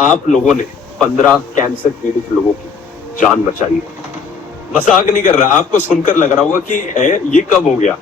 आप लोगों ने पंद्रह कैंसर पीड़ित लोगों की जान बचाई है मजाक नहीं कर रहा आपको सुनकर लग रहा होगा कि ए, ये कब हो गया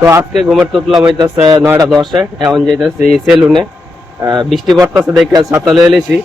তো আজকে ঘুমের তুটলাম হইতেছে নয়টা দশে এখন যাইতেছি সেলুনে আহ, বৃষ্টি পড়তেছে দেখে ছাতা লয়ে এলেছি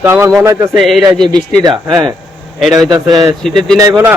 তো আমার মনে হইতেছে এইটা যে বৃষ্টিটা হ্যাঁ এটা হইতেছে শীতের দিন আইবো না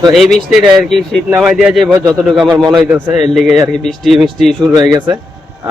তো এই বৃষ্টিটা আর কি শীত নামাই দিয়া যাইব যতটুকু আমার মনে হইতেছে এর লিগে আর কি বৃষ্টি মিষ্টি শুরু হয়ে গেছে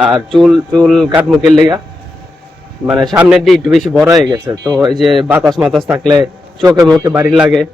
আর চুল চুল কাটমুকের লেগা মানে সামনের দিক একটু বেশি বড় হয়ে গেছে। তো এই যে বাতাস মাতাস থাকলে চোখে মুখে বাড়ি লাগে।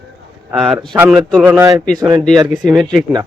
আর সামনের তুলনায় পিছনের দিয়ে আর কি সিমেট্রিক না।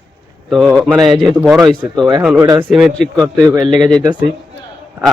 তো মানে যেহেতু বড় হয়েছে, তো এখন ওইটা সিমেট্রিক করতে লেগে যাইতেছি।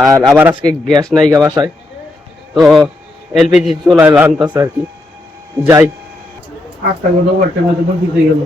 আর আবার আজকে গ্যাস নাই গা বাসায়। তো এলপিজি চুলায় রান্তাছে আর কি। যাই। আটটা গেল।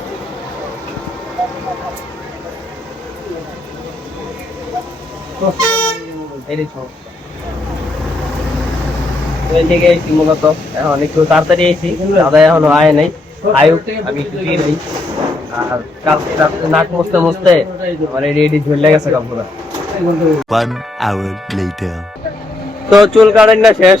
তো চুল কাটেন না শেষ।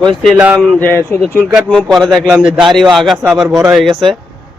কইছিলাম যে শুধু চুল কাটবো পরে দেখলাম যে দাড়িও আগাছা আবার বড় হয়ে গেছে।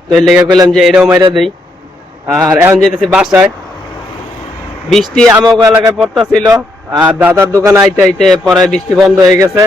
তো লেগে কইলাম যে এটাও মাইরা দেই। আর এখন যেতেছি বাসায়। বৃষ্টি আমাকে এলাকায় পড়তাছিল আর দাদার দোকান আইতে আইতে পরে বৃষ্টি বন্ধ হয়ে গেছে।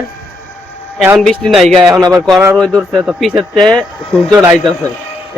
এখন বৃষ্টি নাই গা এখন আবার করার ওই দূরছে তো পিছের চেয়ে সূর্য লাইতেছে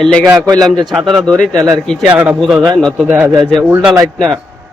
এর লেগা কইলাম যে ছাতাটা ধরি তাহলে আর কি চেহারাটা বোঝা যায় না তো দেখা যায় যে উল্টা লাইট না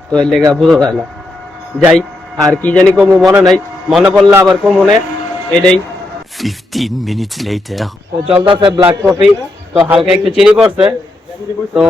তো এর লেগা বোঝা যায় না। যাই আর কি জানি কমু মনে নাই। মনে পড়লে আবার কমু নে এটাই. তো চলতেছে ব্ল্যাক কফি তো হালকা একটু চিনি পড়ছে তো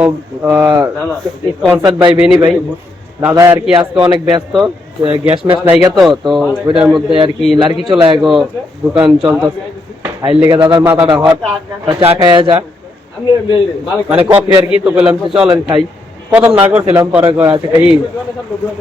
স্পন্সার্ড বাই বেনি ভাই দাদা আর কি আজকে অনেক ব্যস্ত গ্যাস ম্যাস নাইগা তো তো ওইটার মধ্যে আর কি লার্কি চলে গো দোকান চলতেছে। আইর লেগে দাদার মাথাটা হট তা চা খাইয়া যা। মানে কফি আর কি তো বললাম যে চলেন খাই। প্রথম না করছিলাম পরে করে আছে খাই।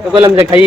তো বললাম যে খাই।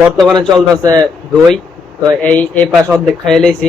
বর্তমানে চলতেছে দই তো এই এই পাশ অর্ধেক খাই লেছি।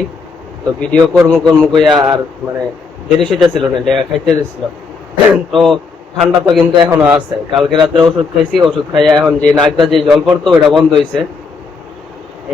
তো ভিডিও কর্ম কর্ম কইয়া আর মানে দেরি সেটা ছিল না লেখা খাইতে ছিল তো ঠান্ডা তো কিন্তু এখনও আছে। কালকে রাত্রে ওষুধ খাইছি, ওষুধ খাইয়া এখন যে নাকটা যে জল পড়তো ওটা বন্ধ হয়েছে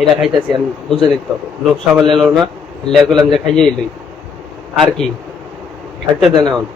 এটা খাইতেছি আমি, বুঝে নিত লোক সামাল এলো না, লেগে গেলাম যে খাইয়ে লই। আর কি? খাইতে দেন এখন।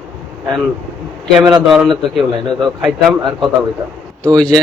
ক্যামেরা ধরনের তো কেউ নাই, নয়তো খাইতাম আর কথা বলতাম। তো ওই যে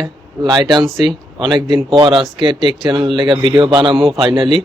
লাইট আনছি, অনেকদিন পর আজকে টেক চ্যানেল লেগে ভিডিও বানামু ফাইনালি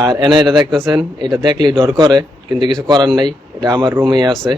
আর এনে এটা দেখতেছেন, এটা দেখলেই ডর করে, কিন্তু কিছু করার নাই, এটা আমার রুমে আছে।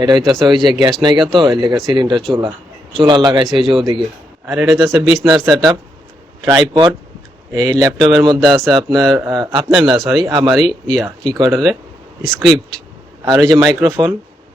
এটা হইতাছে ওই যে গ্যাস নাই তো এর লেগে সিলিন্ডার চুলা। চুলা লাগাইছে ওই যে ওদিকে। আর এটা হচ্ছে বিছনার সেট আপ ট্রাইপড এই ল্যাপটপের মধ্যে আছে আপনার আপনার না সরি আমারই ইয়া কি কর্ডারে স্ক্রিপ্ট আর ওই যে মাইক্রোফোন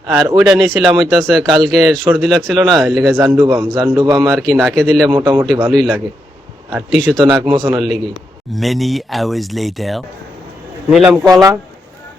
আর ওইটা নিয়েছিলাম হইতাছে কালকে সর্দি লাগছিল না এর লেগে জান্ডুবাম জান্ডুবাম আর কি নাকে দিলে মোটামুটি ভালোই লাগে। আর টিস্যু তো নাক মোছানোর লেগেই। Many hours later. নিলাম কলা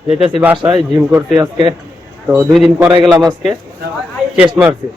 যেতেছি বাসায় জিম করতে আজকে। তো দুই দিন পরে গেলাম আজকে। চেস্ট মারছি।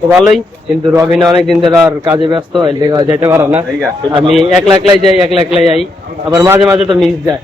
তো ভালোই, কিন্তু রবিনা অনেকদিন ধরে আর কাজে ব্যস্ত যেতে পারো না। আমি একলা একলাই যাই, একলা একলাই যাই আবার মাঝে মাঝে তো মিস যায়।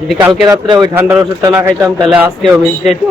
যদি কালকে রাত্রে ওই ঠান্ডার ওষুধটা না খাইতাম, তাহলে আজকেও মিস যেত।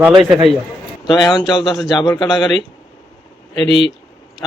ভালো হয়েছে খাইয়া। তো এখন চলতেছে জাবর কাটাকারি এটি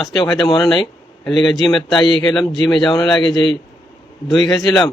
আজকেও খাইতে মনে নাই। এর লেগে জিমের তাই খেলাম জিমে যাওয়ানোর আগে যেই দই খাইছিলাম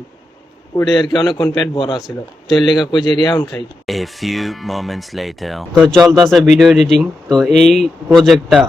ওটা আর কি অনেকক্ষণ পেট ভরা ছিল। তো এর লেগে কই যে খাই। A few moments later. তো চলতেছে ভিডিও এডিটিং তো এই প্রজেক্টটা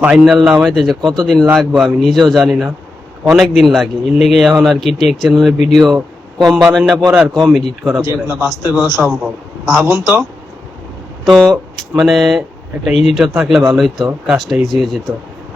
ফাইনাল নামাইতে যে কতদিন লাগবে আমি নিজেও জানি না। অনেক দিন লাগে। এর লেগে এখন আর কি টেক চ্যানেলের ভিডিও কম বানাই না পরে আর কম এডিট করা যেগুলো বাস্তবে সম্ভব। ভাবুন তো। তো মানে একটা এডিটর থাকলে ভালোই তো কাজটা ইজি হয়ে যেত।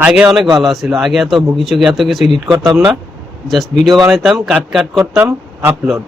আগে অনেক ভালো ছিল আগে এত বুকিচুকি এত কিছু এডিট করতাম না। জাস্ট ভিডিও বানাইতাম কাট কাট করতাম। আপলোড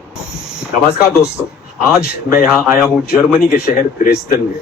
नमस्कार दोस्तों आज मैं यहाँ आया हूँ जर्मनी के शहर द्रेस्टन में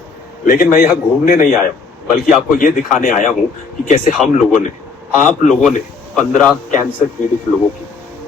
लेकिन मैं यहाँ घूमने नहीं आया बल्कि आपको ये दिखाने आया हूँ कि कैसे हम लोगों ने आप लोगों ने पंद्रह कैंसर पीड़ित लोगों की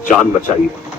जान बचाई है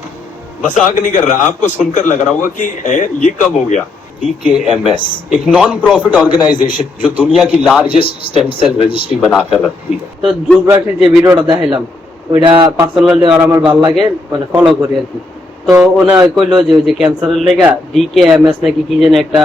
मजाक नहीं कर रहा आपको सुनकर लग रहा होगा कि ए, ये कब हो गया डीकेएमएस एक नॉन प्रॉफिट ऑर्गेनाइजेशन जो दुनिया की लार्जेस्ट स्टेम सेल रजिस्ट्री बनाकर रखती है তো যুবরাজের যে ভিডিওটা দেখাইলাম ওইটা পার্সোনালি আর আমার ভালো লাগে মানে ফলো করি আর কি তো ওনা কইলো যে ওই যে ক্যান্সারের লেগা ডিকে এম এস নাকি কি যেন একটা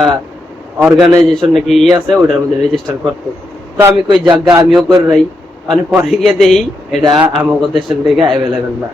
অর্গানাইজেশন নাকি ই আছে ওইটার মধ্যে রেজিস্টার করতে। তো আমি কই জায়গা আমিও করে রাই। মানে পরে গিয়ে দেখি এটা আমাদের দেশের লেগে অ্যাভেলেবেল না।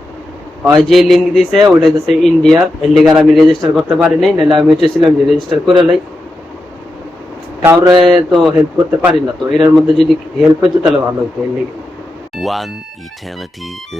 হয় যে লিঙ্ক দিছে ওটা দিছে ইন্ডিয়ার এর লেগে আমি রেজিস্টার করতে পারি নাই নাহলে আমি চেয়েছিলাম যে রেজিস্টার করে লাই কাউরে তো হেল্প করতে পারি না তো এটার মধ্যে যদি হেল্প হইতো তাহলে ভালো হতো এর লেগে।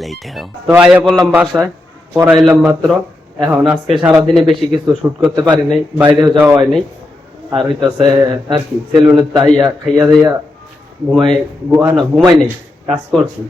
Later. তো আইয়া পড়লাম বাসায়। পড়াইলাম মাত্র। এখন আজকে সারাদিনে বেশি কিছু শুট করতে পারি নাই, বাইরেও যাওয়া হয় নাই। আর হইতাছে, আর কি সেলুনের তাইয়া খাইয়া দিয়া ঘুমাই ঘুমা না, ঘুমাই নেই, কাজ করছি।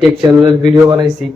টেক চ্যানেলের ভিডিও বানাইছি,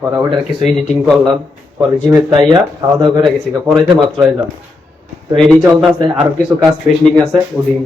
পরে ওটার কিছু এডিটিং করলাম। পরে জিমের তাইয়া খাওয়া দাওয়া করে গেছি, পড়াইতে মাত্র এলাম তো এডি চলতেছে, আরও কিছু কাজ পেন্ডিং আছে, ওদিন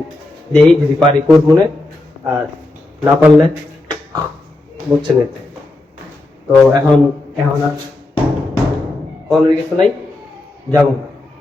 দেই, যদি পারি করব না। আর না পারলে, বুঝছেন এতে। তো এখন এখন আর কলের কিছু নাই যাব। না